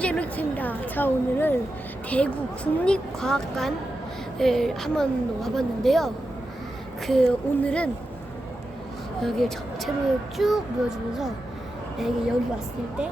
김재루입니다. 자 오늘은 대구 국립과학관을 한번 와봤는데요. 그 오늘은 여기 전체를 쭉 보여주면서 만약에 여기 왔을 때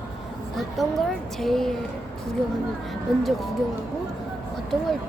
어떤 걸 제일 구경하면 먼저 구경하고 어떤 걸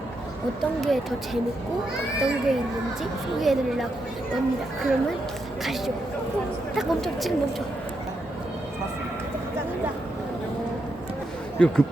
어떤 게 더 재밌고 어떤 게 있는지 소개해드리려고 합니다. 그러면 가시죠. 딱 멈춰 지금 멈춰. 딱, 딱. 이거 급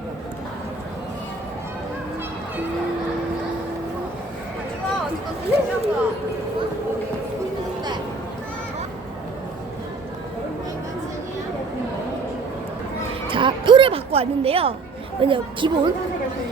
자, 표를 받고 왔는데요. 먼저 기본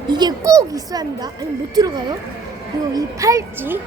이게 꼭 있어야 합니다. 아니면 못 들어가요. 그리고 이 팔찌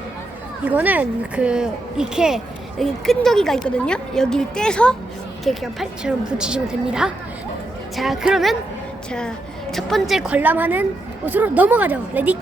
이거는 그 이렇게 여기 끈적이가 있거든요. 여기를 떼서 이렇게 그냥 팔찌처럼 붙이시면 됩니다. 자, 그러면 자 첫 번째 관람하는 곳으로 넘어가죠. 레디.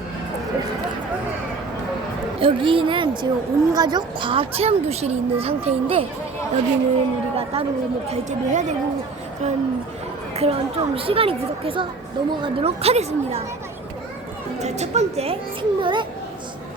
여기는 지금 온 가족 과학 체험 교실이 있는 상태인데 여기는 우리가 따로 뭐 결제도 해야 되고 그런 그런 좀 시간이 부족해서 넘어가도록 하겠습니다. 자, 첫 번째 생명의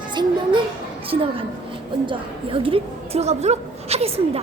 생명을 지나간 먼저 여기를 들어가 보도록 하겠습니다.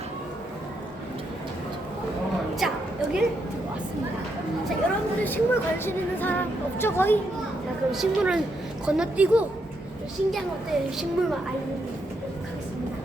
자, 여기를 왔습니다. 자, 여러분들 식물 관심 있는 사람 없죠 거의? 자, 그럼 식물을 건너뛰고 신기한 것들 식물만 알려드리도록 하겠습니다.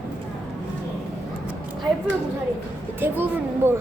발불고사리 대부분 뭐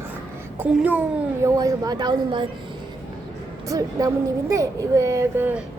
공룡 영화에서 막 나오는 말불 나무잎인데 왜그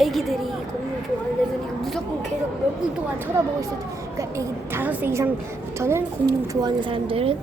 애기들이 공룡 좋아하는 애들이 무조건 계속 몇 분 동안 쳐다보고 있어. 그러니까 애기 다섯 세 이상부터는 공룡 좋아하는 사람들은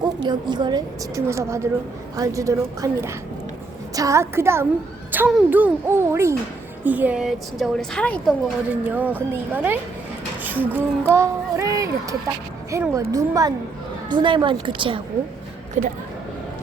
꼭 여, 이거를 집중해서 받으러 봐주도록 합니다. 자, 그 다음 청둥오리 이게 진짜 원래 살아있던 거거든요. 근데 이거를 죽은 거를 이렇게 딱 해놓은 거예요. 눈만 눈알만 교체하고 그다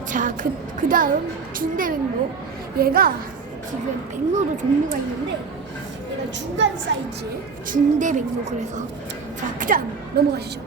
자, 그, 그 다음 중대백로. 얘가 지금 백로도 종류가 있는데 얘가 중간 사이즈 중대 백로 그래서 자, 그 다음 넘어가시죠.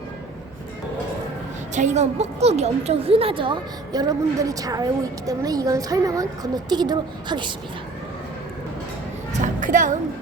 자, 이건 뻐꾸기 엄청 흔하죠. 여러분들이 잘 알고 있기 때문에 이건 설명은 건너뛰기도록 하겠습니다. 자, 그 다음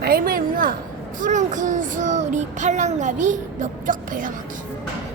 말매미와 푸른 큰수리 팔랑나비 넓적 배사마기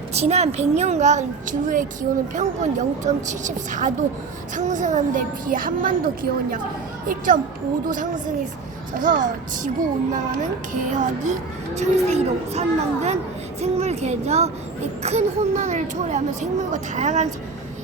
지난 100년간 지구의 기온은 평균 0.74도 상승한 데 비해 한반도 기온은 약 1.5도 상승했어서 지구 온난화는 개혁이 창세 이동 산망 등 생물 계절이 큰 혼란을 초래하며 생물과 다양한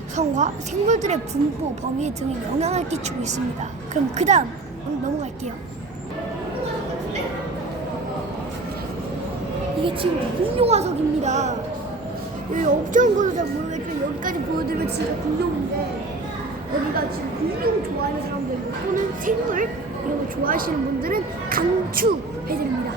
성과 생물들의 분포 범위 등에 영향을 끼치고 있습니다. 그럼 그 다음 넘어갈게요. 이게 지금 공룡 화석입니다. 여기 엄청 커서 잘 모르겠지만 여기까지 보여드리면 진짜 공룡인데 여기가 지금 공룡 좋아하는 사람들 또는 생물 이런 거 좋아하시는 분들은 강추해드립니다.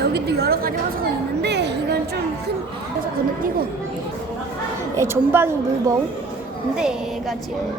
여기도 여러 가지 화석이 있는데 이건 좀큰 그래서 건너뛰고 얘 전방인 물범 근데 얘가 지금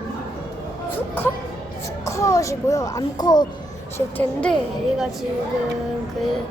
수컷? 수컷이고요 암컷 일 텐데 얘가 지금 그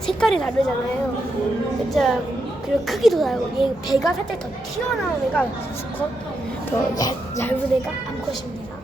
색깔이 다르잖아요 진짜 그리고 크기도 다르고 얘 배가 살짝 더 튀어나온 애가 수컷 더 얇, 얇은 애가 암컷입니다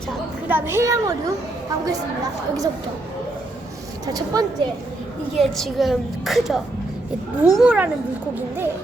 자 그 다음 해양어류 가보겠습니다 여기서부터 자, 첫 번째. 이게 지금 크죠? 얘 모모라는 물고기인데,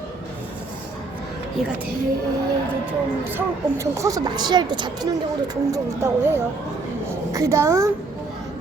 얘가 되게 좀 성, 엄청 커서 낚시할 때 잡히는 경우도 종종 있다고 해요. 그 다음,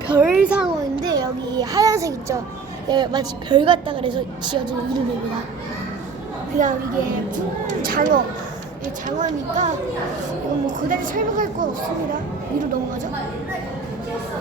별상어인데, 여기 하얀색 있죠? 얘 마치 별 같다 그래서 지어진 이름입니다. 그 다음 이게 장어. 이게 장어니까, 뭐 그다지 설명할 거 없습니다. 위로 넘어가죠.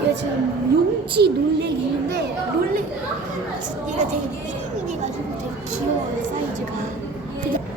얘 지금 용치 놀래기인데 놀래 얘가 되게 핑핑해가지고 되게 귀여워요 사이즈가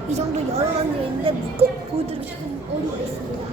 이 정도 여러 가지가 있는데 꼭 보여드리고 싶은 어류가 있습니다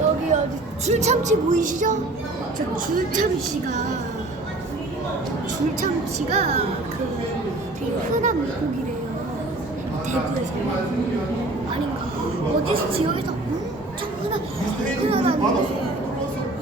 여기 어디 줄참치 보이시죠? 저 줄참치가 줄참치가 그 되게 흔한 물고기래요 대구에서 아닌가 어디서 지역에서 엄청 흔한 흔하다는데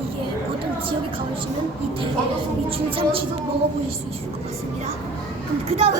이게 어떤 지역에 가보시면 이 대구 이 줄참치도 먹어보실 수 있을 것 같습니다. 그럼 그 다음에